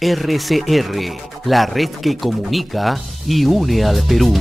RCR, la red que comunica y une al Perú.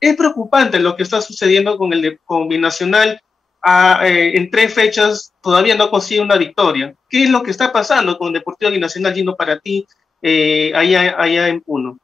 Es preocupante lo que está sucediendo con el con Binacional. Ah, eh, en tres fechas todavía no consigue una victoria. ¿Qué es lo que está pasando con Deportivo Binacional yendo para ti eh, allá, allá en Puno?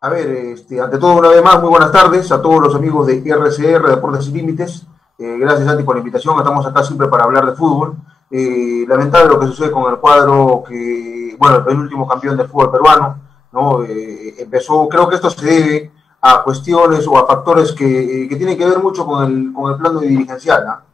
A ver, este, ante todo, una vez más, muy buenas tardes a todos los amigos de RCR, Deportes Sin Límites. Eh, gracias, Santi, por la invitación. Estamos acá siempre para hablar de fútbol. Eh, lamentable lo que sucede con el cuadro que, bueno, el penúltimo campeón del fútbol peruano, ¿no? Eh, empezó, creo que esto se debe a cuestiones o a factores que, que tienen que ver mucho con el, con el plano dirigencial, ¿no?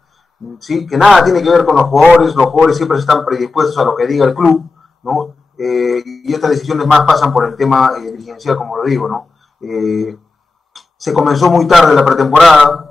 ¿sí? Que nada tiene que ver con los jugadores, los jugadores siempre están predispuestos a lo que diga el club, ¿no? Eh, y estas decisiones más pasan por el tema eh, dirigencial, como lo digo, ¿no? Eh, se comenzó muy tarde la pretemporada,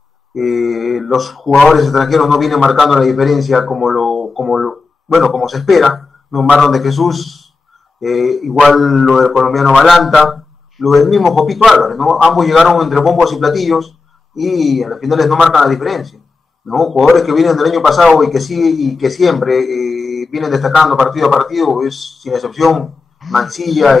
los jugadores extranjeros no vienen marcando la diferencia como lo, como lo bueno, como se espera, ¿no? Marlon de Jesús, igual lo del colombiano Balanta, lo del mismo Jopito Álvarez, ¿no? Ambos llegaron entre bombos y platillos y a las finales no marcan la diferencia, ¿no? Jugadores que vienen del año pasado y que, sí, y que siempre vienen destacando partido a partido es, sin excepción, Mancilla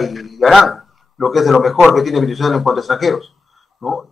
y Arán, lo que es de lo mejor que tiene Venezuela en cuanto a extranjeros. ¿no?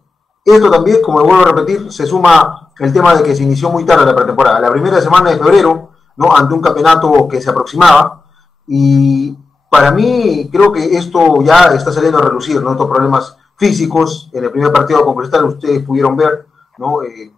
Esto también, como vuelvo a repetir, se suma el tema de que se inició muy tarde la pretemporada, la primera semana de febrero, ¿no? ante un campeonato que se aproximaba, y para mí creo que esto ya está saliendo a relucir, ¿no? estos problemas físicos, en el primer partido con Cristal ustedes pudieron ver, ¿no? Eh,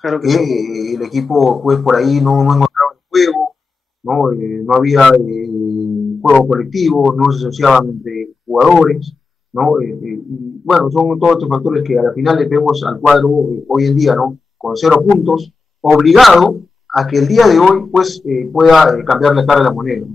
claro que, eh, el equipo pues por ahí no, no encontraba el juego, ¿no? Eh, no había eh, juego colectivo, no se asociaban entre jugadores, ¿no? Eh, y, bueno, son todos estos factores que a la final le vemos al cuadro hoy en día, ¿no? Con cero puntos, obligado a que el día de hoy, pues, pueda cambiar la cara de la moneda,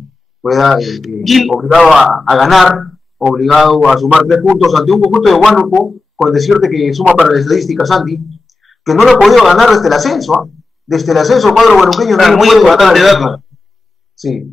pueda, obligado a, a, ganar, obligado a sumar tres puntos ante un conjunto de Huánuco, con decirte que suma para la estadística, Santi, que no lo ha podido ganar desde el ascenso, ¿ah? desde el ascenso, cuadro guanuqueño no lo puede ganar. Sí.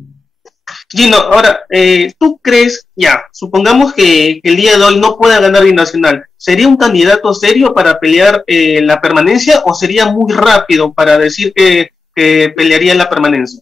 Gino, ahora, eh, ¿tú crees, ya, supongamos que, el día de hoy no pueda ganar Binacional, ¿sería un candidato serio para pelear eh, la permanencia o sería muy rápido para decir que, pelearía la permanencia?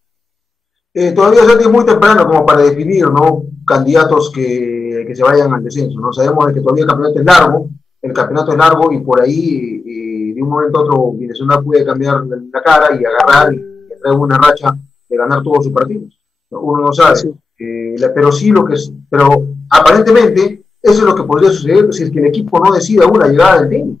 Eh, todavía es muy temprano como para definir, ¿no? Candidatos que, se vayan al descenso, ¿no? Sabemos que todavía el campeonato es largo, el campeonato es largo y por ahí de un momento a otro Binacional puede cambiar la cara y agarrar y, y traer una racha ganar todos sus partidos. Uno no sabe. Eh, pero sí lo que es, pero aparentemente eso es lo que podría suceder si es que el equipo no decide aún la llegada del técnico.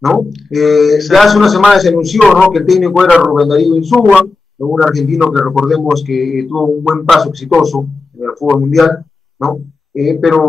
¿no? Eh, ya hace una semana se anunció ¿no? que el técnico era Rubén Darío Insúa, un argentino que recordemos que tuvo un buen paso exitoso en el fútbol mundial, ¿no? Eh, pero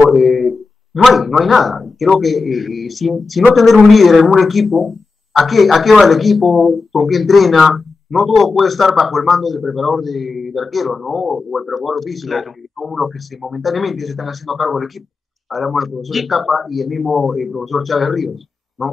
no hay, no hay nada. Creo que si, si, no tener un líder en un equipo, ¿a qué, ¿a qué va el equipo? ¿Con qué entrena? No todo puede estar bajo el mando del preparador de, arquero, ¿no? O el preparador físico, que son los que se, momentáneamente se están haciendo a cargo del equipo. Hablamos del profesor Escapa y el mismo eh, profesor Chávez Ríos, ¿no?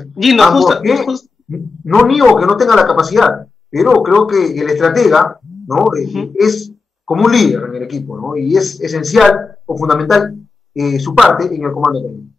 no niego que no tenga la capacidad, pero creo que el estratega, ¿no? Eh, es como un líder en el equipo, ¿no? Y es esencial o fundamental eh, su parte en el comando técnico.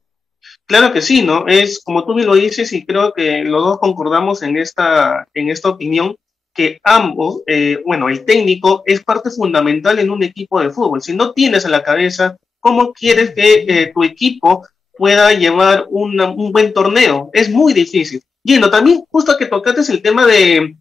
Claro que sí, ¿no? Es como tú me lo dices y creo que los dos concordamos en esta, en esta opinión que ambos, eh, bueno, el técnico es parte fundamental en un equipo de fútbol. Si no tienes a la cabeza, ¿cómo quieres que eh, tu equipo pueda llevar un buen torneo? Es muy difícil. Yendo, también justo que tocaste el tema de,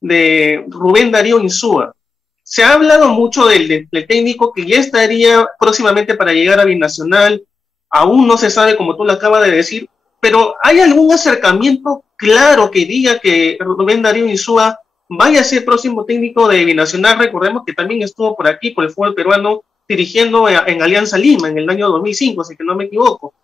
de Rubén Darío Insúa. Se ha hablado mucho del, del, técnico que ya estaría próximamente para llegar a Binacional. Aún no se sabe, como tú lo acabas de decir, pero ¿hay algún acercamiento claro que diga que Rubén Darío Insúa vaya a ser próximo técnico de Binacional. Recordemos que también estuvo por aquí, por el fútbol peruano, dirigiendo en Alianza Lima en el año 2005, si que no me equivoco.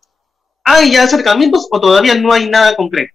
¿Hay ya acercamientos o todavía no hay nada concreto?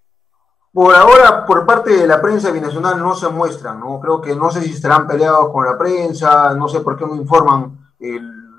Por ahora, por parte de la prensa binacional no se muestran, ¿no? Creo que no sé si estarán peleados con la prensa, no sé por qué no informan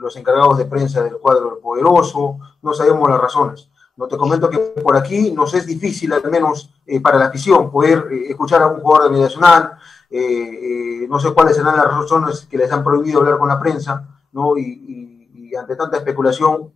los encargados de prensa del cuadro poderoso, no sabemos las razones. No te comento que por aquí nos es difícil, al menos eh, para la afición, poder eh, escuchar a un jugador de Nacional. Eh, no sé cuáles serán las razones que les han prohibido hablar con la prensa, ¿no? Y, ante tanta especulación,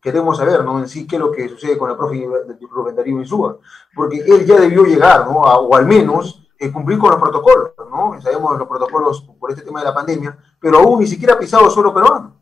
queremos saber, ¿no? En sí, qué es lo que sucede con el profe Rubén Darío Insúa. Porque él ya debió llegar, ¿no? o al menos cumplir con los protocolos, ¿no? Sabemos los protocolos por este tema de la pandemia, pero aún ni siquiera ha pisado solo peruano.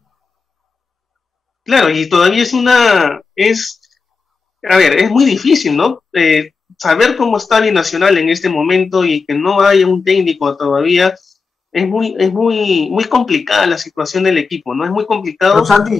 Claro, y todavía es una, es, a ver, es muy difícil, ¿no? Eh, saber cómo está Binacional en este momento y que no haya un técnico todavía, es muy, es muy, muy complicada la situación del equipo, ¿no? Es muy complicado. Santi,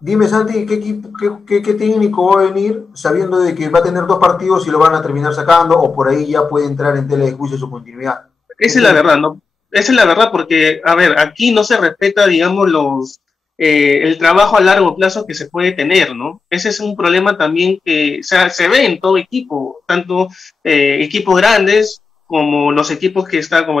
dime, Santi, ¿qué, qué, técnico va a venir sabiendo de que va a tener dos partidos y lo van a terminar sacando o por ahí ya puede entrar en tela de juicio su continuidad? Esa es la verdad, ¿no? Esa es la verdad porque, a ver, aquí no se respeta, digamos, los, eh, el trabajo a largo plazo que se puede tener, ¿no? Ese es un problema también que se ve en todo equipo, tanto eh, equipos grandes como los equipos que están como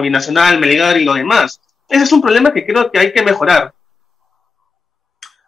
Binacional, Melgar y lo demás. Ese es un problema que creo que hay que mejorar.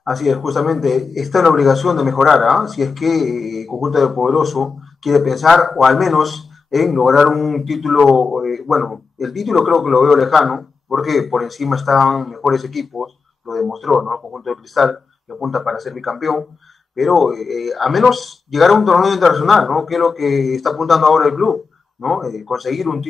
Así es, justamente, está en la obligación de mejorar, ¿ah? si es que el eh, Conjunto de Poderoso quiere pensar, o al menos en lograr un título, bueno, el título creo que lo veo lejano, porque por encima están mejores equipos, demostró, ¿no? El conjunto de cristal que apunta para ser bicampeón, pero eh, a menos llegar a un torneo internacional, ¿no? Que es lo que está apuntando ahora el club, ¿no? Eh, conseguir un,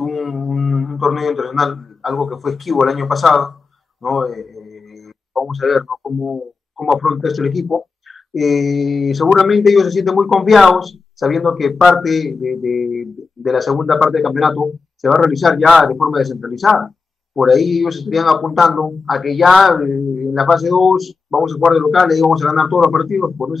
un, torneo internacional, algo que fue esquivo el año pasado, ¿no? Eh, vamos a ver ¿no? cómo, cómo afronta esto el equipo. seguramente ellos se sienten muy confiados, sabiendo que parte de, de, de la segunda parte del campeonato se va a realizar ya de forma descentralizada por ahí ellos estarían apuntando a que ya eh, en la fase 2 vamos a jugar de local y vamos a ganar todos los partidos, pues no es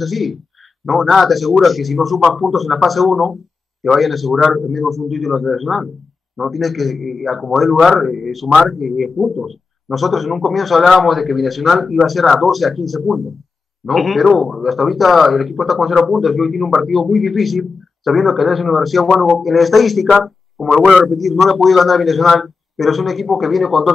así. No, nada te asegura que si no sumas puntos en la fase 1, te vayan a asegurar al menos un título internacional. No tienes que, eh, acomodar lugar, eh, sumar puntos. Nosotros en un comienzo hablábamos de que Binacional iba a ser a 12, a 15 puntos, ¿no? Pero hasta ahorita el equipo está con 0 puntos y hoy tiene un partido muy difícil, sabiendo que en esa Universidad, bueno, en la estadística, como lo vuelvo a repetir, no le ha podido ganar Binacional, pero es un equipo que viene con dos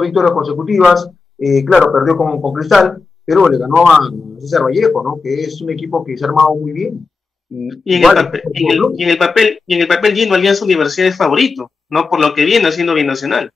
victorias consecutivas. Eh, claro, perdió con, con, Cristal, pero le ganó a César Vallejo, ¿no? Que es un equipo que se ha armado muy bien. Y, en, el papel, y, en, el, papel, y en el papel Gino Alianza Universidad es favorito, ¿no? Por lo que viene haciendo Binacional.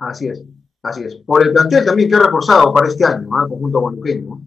Así es, así es. Por el plantel también que ha reforzado para este año, ¿no? el conjunto guanuqueño.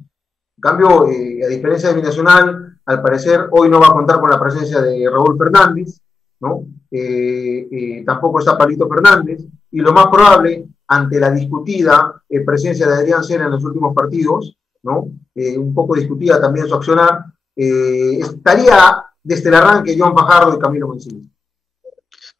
En cambio, eh, a diferencia de Binacional, al parecer hoy no va a contar con la presencia de Raúl Fernández, ¿no? Eh, eh, tampoco está Palito Fernández, y lo más probable, ante la discutida eh, presencia de Adrián Sena en los últimos partidos, ¿no? un poco discutida también su accionar, estaría desde el arranque John Fajardo y Camilo Mancini.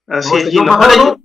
Así es, John, Fajardo,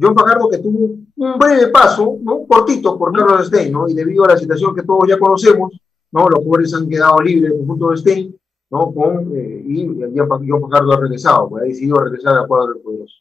John Fajardo que tuvo un breve paso, ¿no? cortito por Carlos Stein, ¿no? y debido a la situación que todos ya conocemos, ¿no? los jugadores han quedado libres del conjunto de Stein, ¿no? Con, eh, y ya Fajardo ha regresado, pues ha decidido regresar al cuadro del poderoso.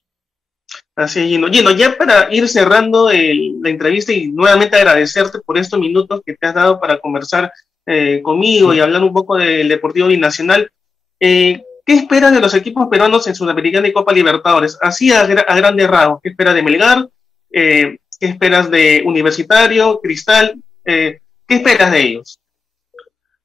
Así es, Gino. Gino, ya para ir cerrando la entrevista y nuevamente agradecerte por estos minutos que te has dado para conversar eh, conmigo y hablar un poco del Deportivo Binacional. Eh, ¿Qué esperas de los equipos peruanos en Sudamericana y Copa Libertadores? Así a, a grandes rasgos. ¿Qué esperas de Melgar? ¿Qué esperas de Universitario, Cristal? ¿Qué esperas de ellos?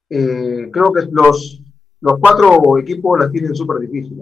creo que los, los cuatro equipos las tienen súper difícil.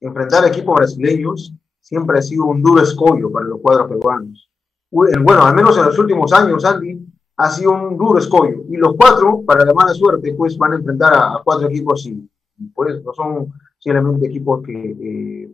Enfrentar equipos brasileños siempre ha sido un duro escollo para los cuadros peruanos. Bueno, al menos en los últimos años, Andy, ha sido un duro escollo. Y los cuatro, para la mala suerte, pues van a enfrentar a, cuatro equipos y, pues no son simplemente equipos que, eh,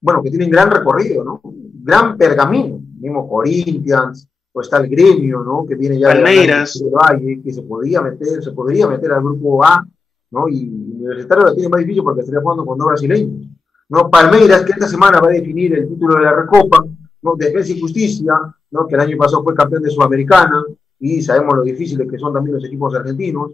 bueno, que tienen gran recorrido, ¿no? Gran pergamino. Mismo Corinthians, o está el gremio, ¿no? Que viene ya Palmeiras. de Valle, que se podría meter, se podría meter al grupo A, ¿no? Y Universitario la tiene más difícil porque estaría jugando con dos brasileños. ¿no? Palmeiras, que esta semana va a definir el título de la Recopa, ¿no? Defensa y Justicia, ¿no? que el año pasado fue campeón de Sudamericana, y sabemos lo difíciles que son también los equipos argentinos,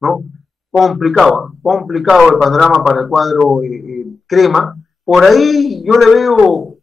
¿no? Complicado, complicado el panorama para el cuadro eh, eh, crema. Por ahí yo le veo...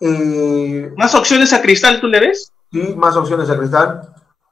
Eh, ¿Más opciones a Cristal tú le ves? Sí, más opciones a Cristal,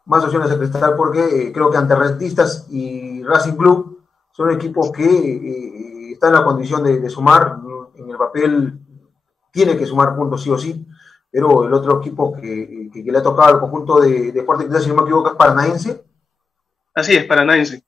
más opciones a Cristal porque creo que ante Rentistas y Racing Club son equipos que eh, están en la condición de, sumar, en el papel tiene que sumar puntos sí o sí, pero el otro equipo que, le ha tocado al conjunto de, de si no me equivoco, es Paranaense. Así es, Paranaense.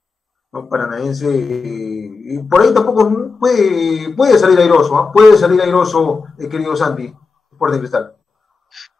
No, Paranaense, eh, y por ahí tampoco puede, puede salir airoso, ¿ah? puede salir airoso, querido Santi, de Cristal.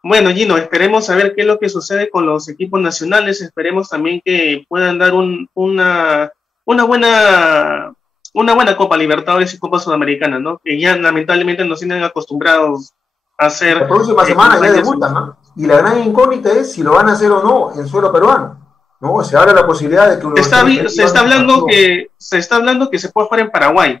Bueno, Gino, esperemos a ver qué es lo que sucede con los equipos nacionales. Esperemos también que puedan dar un, una, una buena una buena Copa Libertadores y Copa Sudamericana, ¿no? Que ya lamentablemente nos tienen acostumbrados a hacer. La próxima semana ya debutan, ¿no? Y la gran incógnita es si lo van a hacer o no en suelo peruano. ¿no? Se abre la posibilidad de que está, se está hablando que se está hablando que se puede jugar en Paraguay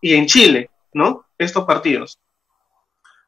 y en Chile, ¿no? Estos partidos.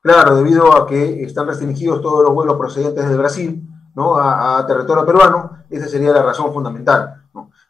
Claro, debido a que están restringidos todos los vuelos procedentes de Brasil, ¿no? A, territorio peruano, esa sería la razón fundamental.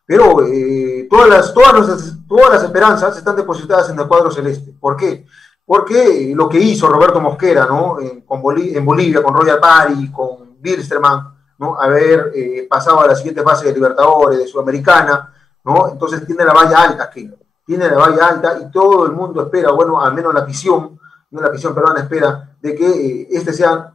Pero eh, todas, las, todas, las, todas las esperanzas están depositadas en el cuadro celeste. ¿Por qué? Porque lo que hizo Roberto Mosquera, ¿no? En, con en Bolivia, con Royal Pari, con Bilsterman, ¿no? Haber eh, pasado a la siguiente fase de Libertadores, de Sudamericana, ¿no? Entonces tiene la valla alta aquí, tiene la valla alta y todo el mundo espera, bueno, al menos la visión, ¿no? la visión peruana espera de que eh, este sea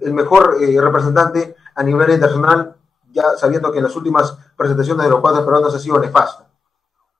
el mejor eh, representante a nivel internacional, ya sabiendo que las últimas presentaciones de los cuadros peruanos ha sido nefasto.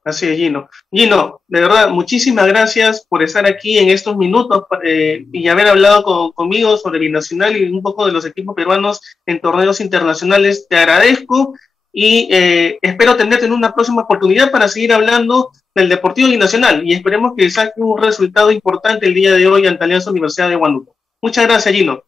Así es, Gino. Gino, de verdad, muchísimas gracias por estar aquí en estos minutos eh, y haber hablado conmigo sobre Binacional y un poco de los equipos peruanos en torneos internacionales. Te agradezco y eh, espero tenerte en una próxima oportunidad para seguir hablando del Deportivo Binacional y esperemos que saque un resultado importante el día de hoy ante Alianza Universidad de Huánuco. Muchas gracias, Gino.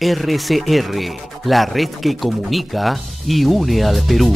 RCR, la red que comunica y une al Perú.